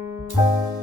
ส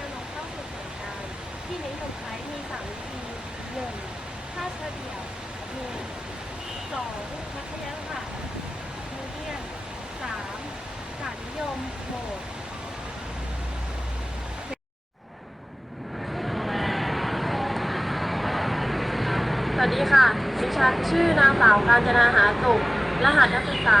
สดีค่ะ ดิฉันชื่อนางสาวกาญจนาหาสุขรหัสนักศึกษา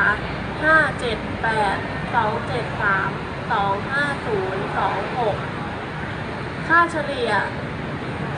578 273 25026 ค่าเฉลี่ย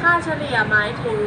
ค่าเฉลี่ยหมายถึง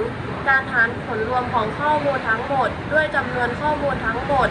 การหารผลรวมของข้อมูลทั้งหมด ด้วยจำนวนข้อมูลทั้งหมด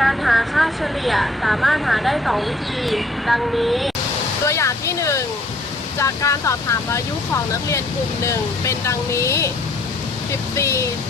การหาค่าเฉลี่ยสามารถหาได้สองวิธี ดังนี้ ตัวอย่างที่ 1 จากการสอบถามอายุของนักเรียนกลุ่มหนึ่งเป็นดังนี้ 14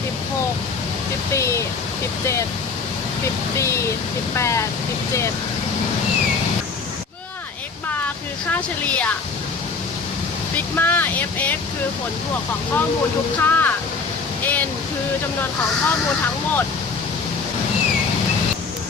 16 14 17 14 18 17เมื่อ x bar คือค่าเฉลี่ยซิกมา fx คือผลบวกของข้อมูลทุกค่า n คือจำนวนของข้อมูลทั้งหมด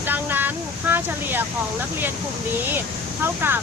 ดังนั้นค่าเฉลี่ยของนักเรียนกลุ่มนี้ เท่ากับ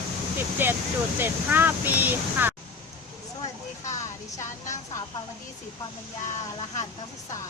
17.75 ปีค่ะ ดิฉันนางสาวภาวดีศรีพรปัญญา รหัสนักศึกษา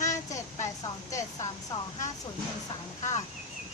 57827325013 ค่ะ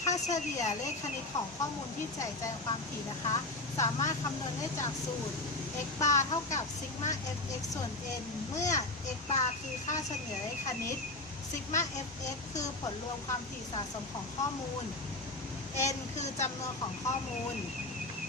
ค่าเฉลี่ยเลขคณิตของข้อมูลที่แจกแจงความถี่นะคะ สามารถคำนวณได้จากสูตร x bar เท่ากับ sigma fx ส่วน n เมื่อ x bar คือค่าเฉลี่ยเลขคณิต sigma fx คือผลรวมความถี่สะสมของข้อมูล n คือจำนวนของข้อมูล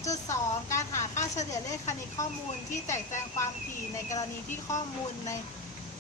จุดสองการหาค่าเฉลี่ยเลขคณิตข้อมูลที่แจกแจงความถี่ในกรณีที่ข้อมูลใน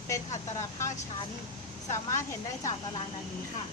เป็นอัตราภาคชั้น สามารถเห็นได้จากตารางดังนี้ค่ะ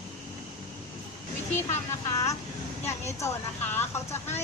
วิธีทำนะคะ อย่างในโจทย์นะคะ เขาจะให้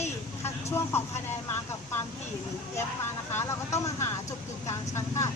ช่วงของคะแนนมากับความถี่หรือ f มานะคะ เราก็ต้องมาหาจุดกึ่งกลางชั้นค่ะ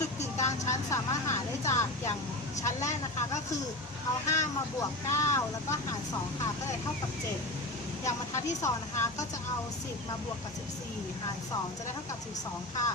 จุดกึ่งกลางชั้นสามารถหาได้จากอย่างชั้นแรกนะคะ ก็คือเอา 5 มาบวก 9 แล้วก็หาร 2 ค่ะก็เลยเท่ากับ 7 อย่างบรรทัดที่ 2 นะคะ ก็จะเอา 10 มาบวกกับ 14 หาร 2 จะได้เท่ากับ 12 ค่ะ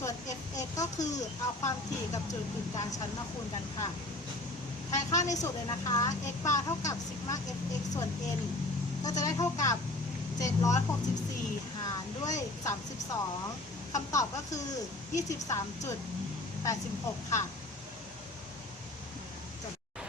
ส่วน fx ก็คือเอาความถี่กับจุดกึ่งกลางชั้นมาคูณกันค่ะแทนค่าในสูตรเลยนะคะ x bar เท่ากับ sigma fx ส่วน n ก็จะได้เท่ากับ 764 หารด้วย 32 คำตอบก็คือ 23.86 ค่ะ ส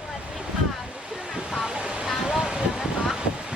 วัสดีค่ะหนูชื่อนางสาวกฤษณาโลกเรืองนะคะ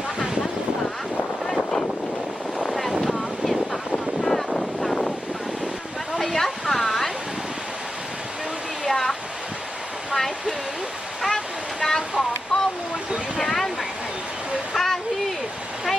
รหัสนักศึกษา 5782325 มัธยฐานมิวเดีย หมายถึงค่ากึ่งกลางของข้อมูลชุดนั้นหรือค่าที่ให้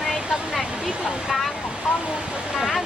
ในต ที่กึ่งกลางของข้อมูลชุดนั้น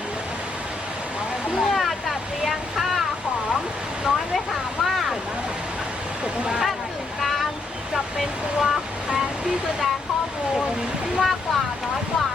เมื่อจัดเรียงค่าของน้อยไปหามากค่ากึ่งกลางจะเป็นตัวแทนที่แสดงข้อมูลที่มากกว่าน้อยกว่า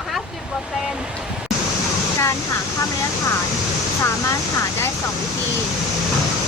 50%การหาค่ามาตรฐานสามารถหาได้ 2 วิธี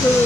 คือ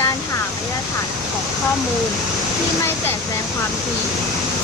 การหามาตรฐานของข้อมูลที่ไม่แจกแจงความถี่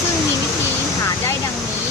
ซึ่งมีวิธีหาได้ดังนี้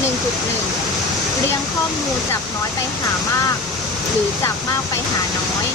1.1 เรียงข้อมูลจากน้อยไปหามาก หรือจากมากไปหาน้อย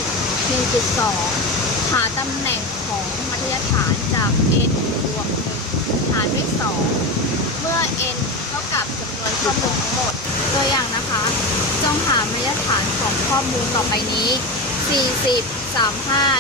1.2 หาตำแหน่งของมัธยฐานจาก n บวก1หารด้วย 2 เมื่อ n เท่ากับจำนวนข้อมูลทั้งหมด ตัวอย่างนะคะ จงหามาตรฐานของข้อมูลต่อไปนี้ 40 35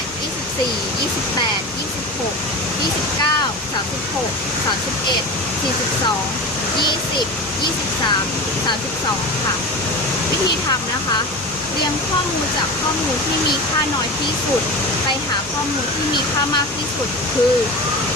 24 28 26 29 36 31 42 20 23 32 ค่ะ วิธีทำนะคะ เรียงข้อมูลจากข้อมูลที่มีค่าน้อยที่สุด ไปหาข้อมูลที่มีค่ามากที่สุดคือ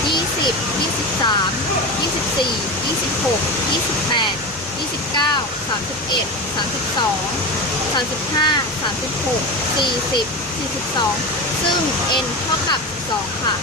20 23 24 26 28 29 31 32 35 36 40 42 ซึ่ง n เท่ากับ 12 ค่ะ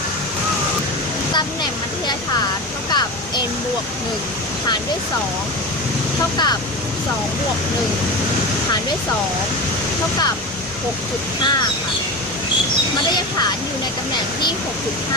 ตำแหน่งมัธยฐานเท่ากับ n บวก1หารด้วย 2 เท่ากับ 2 บวก 1 หารด้วย 2 เท่ากับ 6.5 ค่ะ มัธยฐานอยู่ในตำแหน่งที่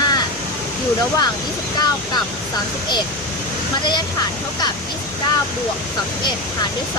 6.5 อยู่ระหว่าง 29 กับ 31 มัธยฐานเท่ากับ 29 บวก 31 หารด้วย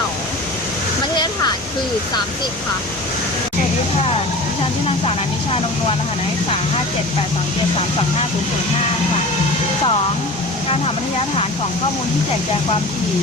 2 มัธยฐานคือ 30 ค่ะสวัสดีค่ะดิฉันชื่อนางสาวนันนิชานงนวลนะคะนักศึกษา57827325005ค่ะ 2. การหามัธยฐานของข้อมูลที่แจกแจงความถี่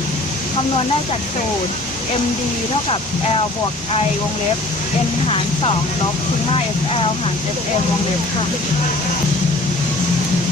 คำนวณได้จากสูตร MD เท่ากับ L บวก I วงเล็บ N หาร2ลบซิมา FL หาร FM วงเล็บค่ะ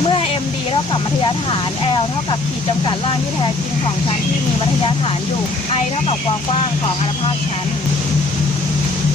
เมื่อ MD เท่ากับมัธยฐาน L เท่ากับขีดจำกัดล่างที่แท้จริงของชั้นที่มีมัธยฐานอยู่ I เท่ากับความกว้างของอนุภาคชั้น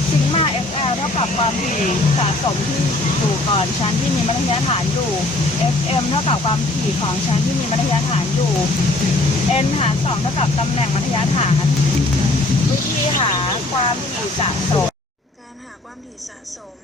ซิกมา FL เท่า กับความถี่สะสมที่อยู่ก่อนชั้นที่มีมัธยฐานอยู่ FM เท่ากับความถี่ของชั้นที่มีมัธยฐานอยู่ N หาร2เท่ากับตำแหน่งมัธยฐาน วิธีหาความถี่สะสม การหาความถี่สะสม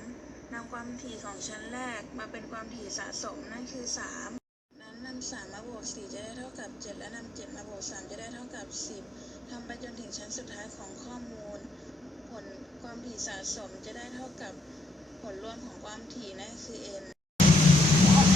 นำความถี่ของชั้นแรกมาเป็นความถี่สะสมนั่นคือ 3 นั้นนำ3มาบวก4จะได้เท่ากับ 7 และนำ7มาบวก3จะได้เท่ากับ 10ทำไปจนถึงชั้นสุดท้ายของข้อมูลผล ความถี่สะสมจะได้เท่ากับผลรวมของความถี่นั่นคือ n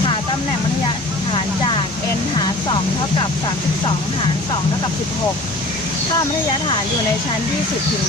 หาตำแหน่งมัธยฐานจาก n หาร2เท่ากับ 32 หาร 2 เท่ากับ 16 ถ้ามัธยฐานอยู่ในชั้น 20 ถึง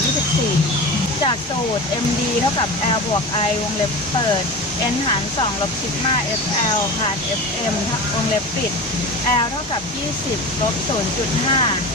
24 จากสูตร md เท่ากับ l บวก i วงเล็บเปิด n หาร2ลบซิกมา fl ผ่าน fm วงเล็บปิด l เท่ากับ 20 ลบ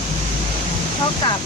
0.5 เท่ากับ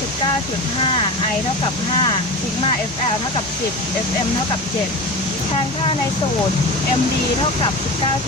19.5 i เท่ากับ5ซิกมา fl เท่ากับ 10 fm เท่ากับ 7 แทนค่าในสูตร md เท่ากับ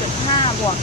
19.5 บวก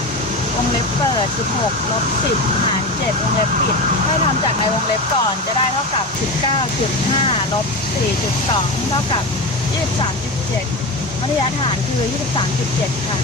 5 วงเล็บเปิด 16 ลบ 10 หาร 7 วงเล็บปิด ให้ทำจากในวงเล็บก่อนจะได้เท่ากับ 19.5 ลบ 4.2 เท่ากับ 23.7มัธยฐานคือ 23.7 ค่ะ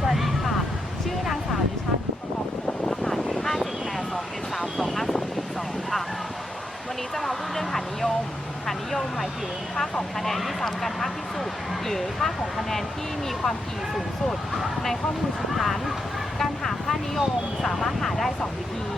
สวัสดีค่ะ ชื่อนางสาวนิชานุประกอบผลรหัส578 2เป็น3 2 5 0 2ค่ะ วั นี้จะมาพูดเรื่องฐานนิยม ฐานนิยมหมายถึงค่าของคะแนนที่ซ้ำกันมากที่สุด หรือค่าของคะแนนที่มีความถี่สูงสุด ในข้อมูลชุดนั้น การหาค่านิยมสามารถหาได้ 2 วิธี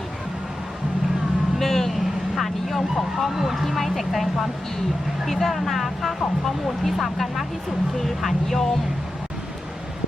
1. ฐานนิยมของข้อมูลที่ไม่แจกแจงความถี่พิจารณาค่าของข้อมูลที่ซ้ำกันมากที่สุดคือฐานนิยม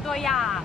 ตัวอย่าง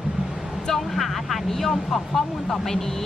จงหาฐานนิยมของข้อมูลต่อไปนี้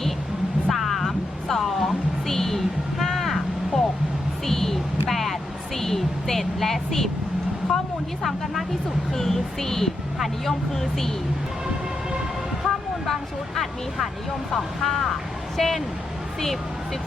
3 2 4 5 6 4 7 และ 10 ข้อมูลที่ซ้ำกันมากที่สุดคือ 4 ฐานนิยมคือ 4 ข้อมูลบางชุดอาจมีฐานนิยม 2 ค่า เช่น 10 14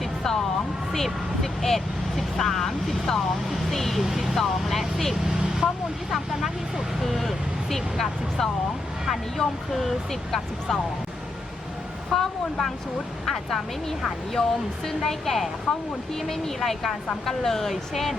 12 10 11 13 12 14 12 และ 10 ข้อมูลที่ซ้ำกันมากที่สุดคือ 10 กับ 12 ฐานนิยมคือ 10 กับ 12 ข้อมูลบางชุดอาจจะไม่มีฐานนิยม ซึ่งได้แก่ข้อมูลที่ไม่มีรายการซ้ำกันเลย เช่น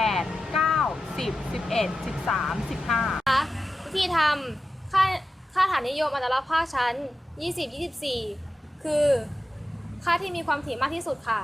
8 9 10 11 13 15วิธีทำค่าค่าฐานนิยมอัตราภาคชั้น 20 24 คือ ค่าที่มีความถี่มากที่สุดค่ะ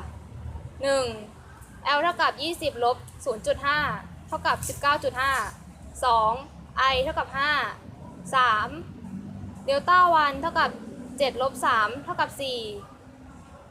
1. L เท่ากับ 20 ลบ 0.5 เท่ากับ 19.5 2. I เท่ากับ 5 3. เดลต้า1เท่ากับ 7ลบ3เท่ากับ 4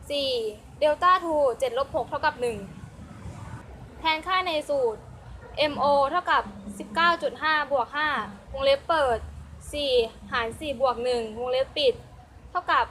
4. เดลต้า2 7ลบ6เท่ากับ 1 แทนค่าในสูตร MO เท่ากับ 19.5 บวก 5 วงเล็บเปิด 4 หาร 4 บวก 1 วงเล็บปิด เท่ากับ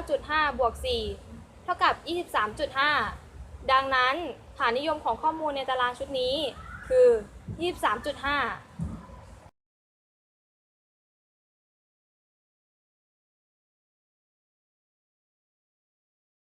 19.5 บวก 4 เท่ากับ 23.5 ดังนั้นฐานนิยมของข้อมูลในตารางชุดนี้คือ 23.5